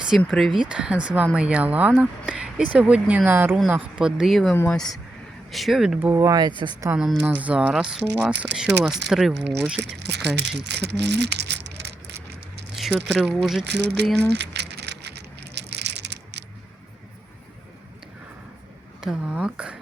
Всім привіт! З вами я Лана. І сьогодні на рунах подивимось, що відбувається станом на зараз у вас, що вас тривожить. Покажіть руни, що тривожить людину. Так,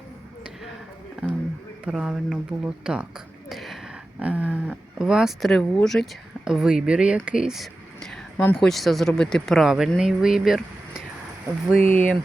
Ем, правильно було так. Е, Вас тривожить вибір якийсь. Вам хочеться зробити правильний вибір. Ви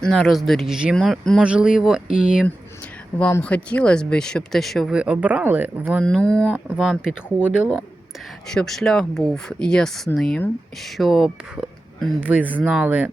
на роздоріжжі, можливо, і вам хотілося б, щоб те, що ви обрали, воно вам підходило, щоб шлях був ясним, щоб ви знали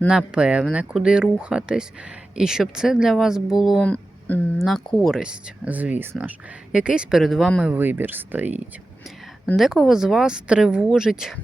напевне, куди рухатись, і щоб це для вас було на користь, звісно ж. Якийсь перед вами вибір стоїть. Декого з вас тривожить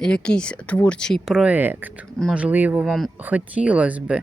якийсь творчий проєкт. Можливо, вам хотілося б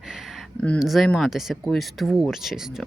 займатися якоюсь творчістю,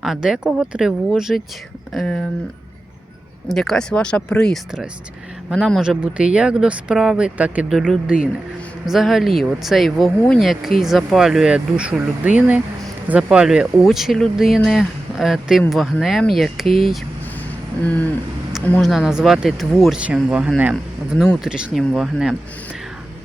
а декого тривожить ем, якась ваша пристрасть. Вона може бути як до справи, так і до людини. Взагалі, оцей вогонь, який запалює душу людини, запалює очі людини е, тим вогнем, який можна назвати творчим вогнем, внутрішнім вогнем.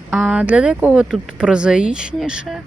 А для декого тут прозаїчніше,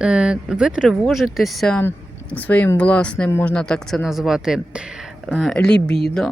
Е, ви тривожитеся своїм власним, можна так це назвати, е, лібідо,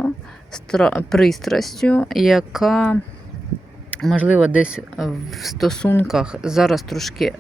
пристрастю, яка, можливо, десь в стосунках зараз трошки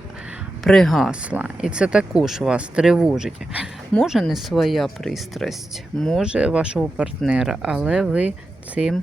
пригасла. І це також вас тривожить. Може, не своя пристрасть, може вашого партнера, але ви цим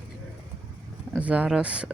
зараз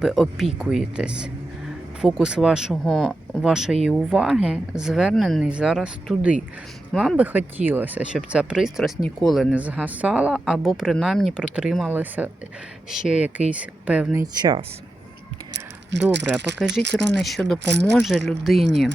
ви опікуєтесь. Фокус вашого, вашої уваги звернений зараз туди. Вам би хотілося, щоб ця пристрасть ніколи не згасала, або принаймні протрималася ще якийсь певний час. Добре, а покажіть, Руни, що допоможе людині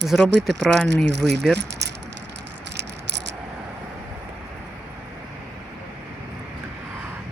зробити правильний вибір.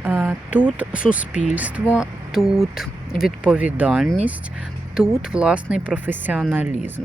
Е, Тут суспільство, тут відповідальність, тут власний професіоналізм.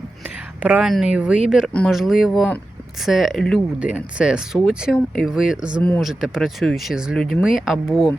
Правильний вибір, можливо, це люди, це соціум, і ви зможете, працюючи з людьми або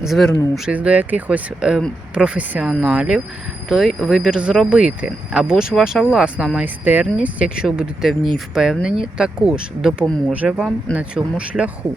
звернувшись до якихось ем, професіоналів, той вибір зробити. Або ж ваша власна майстерність, якщо будете в ній впевнені, також допоможе вам на цьому шляху.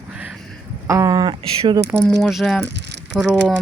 А що допоможе про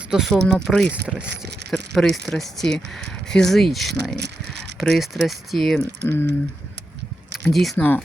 стосовно пристрасті, пристрасті фізичної, пристрасті дійсно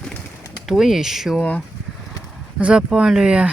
тої, що запалює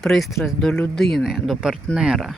пристрасть до людини, до партнера.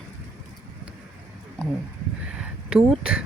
О. Тут,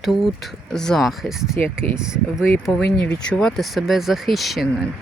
тут захист якийсь. Ви повинні відчувати себе захищеним.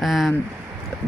Е,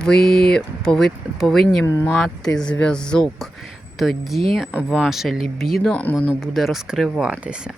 ви пови- повинні мати зв'язок. Тоді ваше лібідо воно буде розкриватися.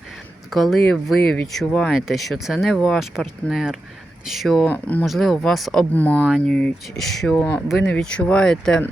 Коли ви відчуваєте, що це не ваш партнер, що, можливо, вас обманюють, що ви не відчуваєте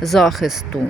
захисту,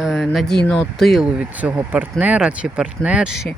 е, надійного тилу від цього партнера чи партнерші,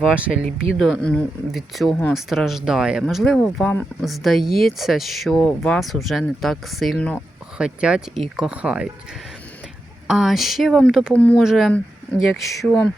ваше лібідо ну, від цього страждає. Можливо, вам здається, що вас вже не так сильно хотять і кохають. А ще вам допоможе, якщо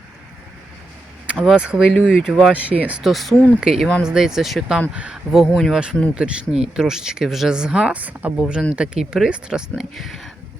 вас хвилюють ваші стосунки, і вам здається, що там вогонь ваш внутрішній трошечки вже згас, або вже не такий пристрасний,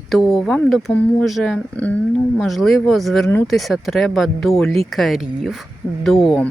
то вам допоможе, ну, можливо, звернутися треба до лікарів, до,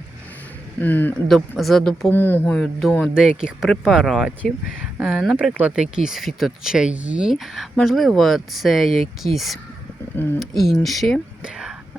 до, за допомогою до деяких препаратів, Е, наприклад, якісь фіточаї, можливо, це якісь інші.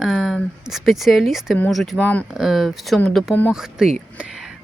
Е, Спеціалісти можуть вам е, в цьому допомогти.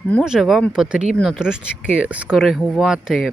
Може, вам потрібно трошечки скоригувати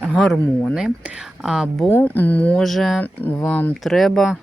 гормони, або може вам треба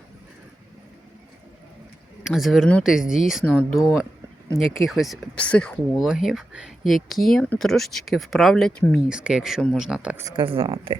звернутися дійсно до якихось психологів, які трошечки вправлять мізки, якщо можна так сказати.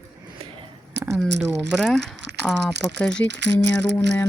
Добре. А покажіть мені, руни,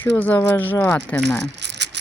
що заважатиме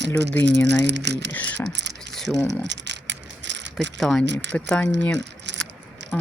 людині найбільше в цьому питанні? В питанні а,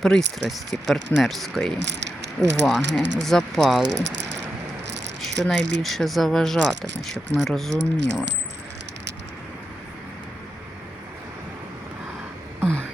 пристрасті партнерської, уваги, запалу. Що найбільше заважатиме, щоб ми розуміли.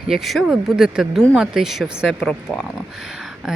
Якщо ви будете думати, що все пропало,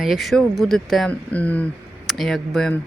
якщо ви будете якби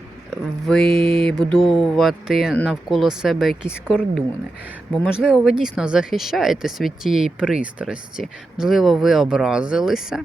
вибудовувати навколо себе якісь кордони, бо, можливо, ви дійсно захищаєтесь від тієї пристрасті, можливо, ви образилися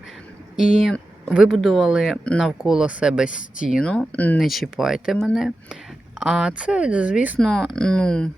і вибудували навколо себе стіну, не чіпайте мене. А це, звісно, ну,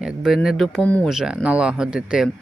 якби не допоможе налагодити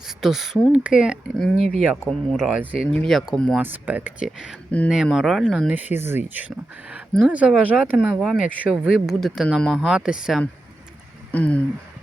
стосунки ні в якому разі, ні в якому аспекті, не морально, не фізично. Ну і заважатиме вам, якщо ви будете намагатися,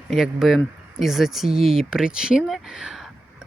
якби із-за цієї причини.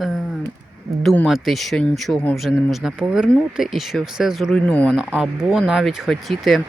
е, Думати, що нічого вже не можна повернути і що все зруйновано, або навіть хотіти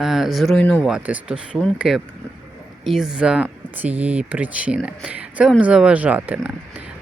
е, зруйнувати стосунки із-за цієї причини. Це вам заважатиме.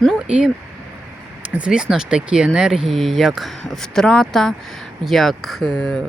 Ну і, звісно ж, такі енергії, як втрата, як е,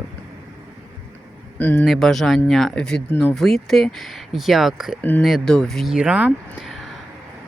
небажання відновити, як недовіра.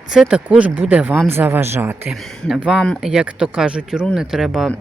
Це також буде вам заважати. Вам, як то кажуть, руни, треба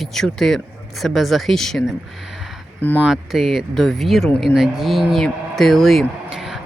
відчути себе захищеним, мати довіру і надійні тили,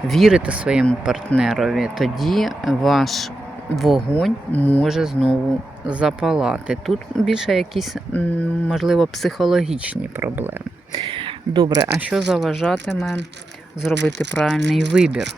вірити своєму партнерові. Тоді ваш вогонь може знову запалати. Тут більше якісь, можливо, психологічні проблеми. Добре, а що заважатиме зробити правильний вибір?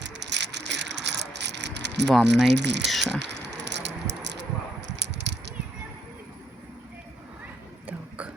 Вам найбільше. Так.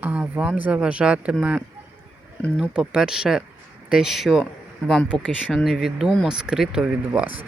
А вам заважатиме, ну, по-перше, те, що вам поки що невідомо, скрито від вас.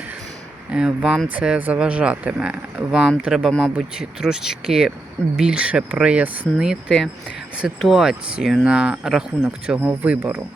Е, Вам це заважатиме. Вам треба, мабуть, трошечки більше прояснити ситуацію на рахунок цього вибору.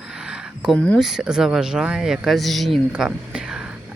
Комусь заважає якась жінка.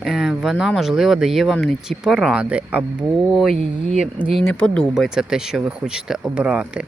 Е, Вона, можливо, дає вам не ті поради, або її, їй не подобається те, що ви хочете обрати.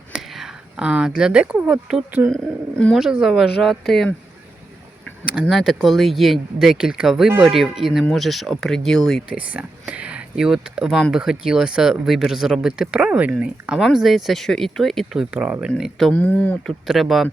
А для декого тут може заважати, знаєте, коли є декілька виборів і не можеш оприділитися. І от вам би хотілося вибір зробити правильний, а вам здається, що і той, і той правильний. Тому тут треба,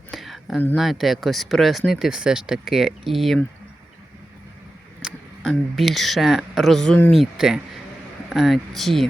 знаєте, якось прояснити все ж таки і більше розуміти е, ті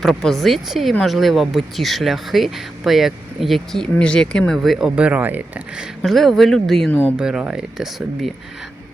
пропозиції, можливо, або ті шляхи, по як- які, між якими ви обираєте. Можливо, ви людину обираєте собі.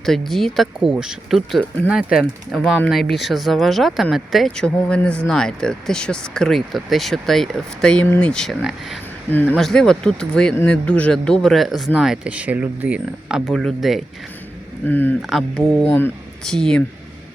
Тоді також тут, знаєте, вам найбільше заважатиме те, чого ви не знаєте, те, що скрито, те, що втаємничене. Можливо, тут ви не дуже добре знаєте ще людину або людей, або ті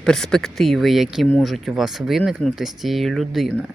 перспективи, які можуть у вас виникнути з цією людиною.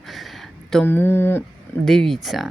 Тому дивіться,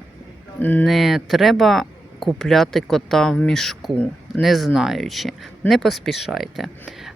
не треба купляти кота в мішку, не знаючи, не поспішайте.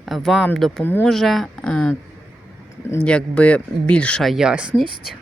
Вам допоможе е, якби більша ясність,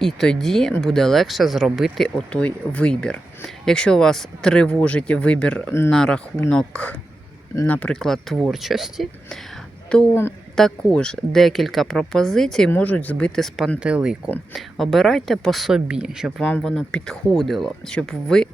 і тоді буде легше зробити отой вибір. Якщо вас тривожить вибір на рахунок, наприклад, творчості, то також декілька пропозицій можуть збити з пантелику. Обирайте по собі, щоб вам воно підходило, щоб ви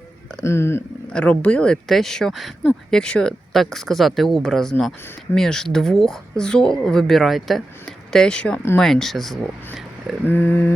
робили те, що, ну, якщо так сказати образно, між двох зол вибирайте те, що менше зло.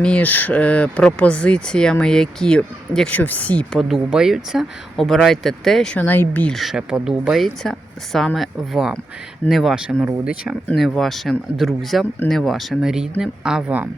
Між е, пропозиціями, які, якщо всі подобаються, обирайте те, що найбільше подобається саме вам, не вашим родичам, не вашим друзям, не вашим рідним, а вам.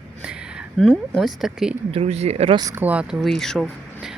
Ну, ось такий, друзі, розклад вийшов.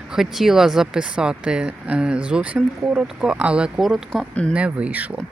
Хотіла записати е, зовсім коротко, але коротко не вийшло.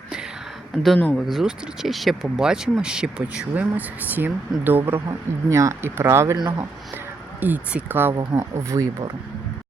До нових зустрічей. Ще побачимо, ще почуємось. Всім доброго дня і правильного і цікавого вибору.